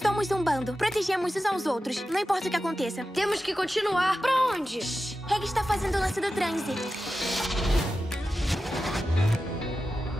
Somos um bando. Protegemos uns aos outros. Não importa o que aconteça. Temos que continuar. Pra onde? Reg está fazendo o lance do transe.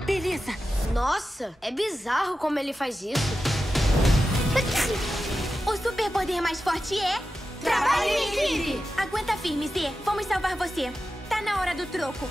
Beleza. Nossa, é bizarro como ele faz isso. O superpoder mais forte é... Trabalho em equipe! Aguenta firme, Z. Vamos salvar você. Tá na hora do troco.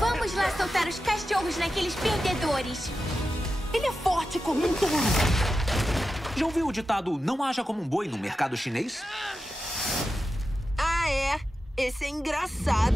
Vamos lá soltar os cachorros naqueles perdedores. Ele é forte como um touro. Já ouviu o ditado não haja como um boi no mercado chinês? Ah, é? Esse é engraçado.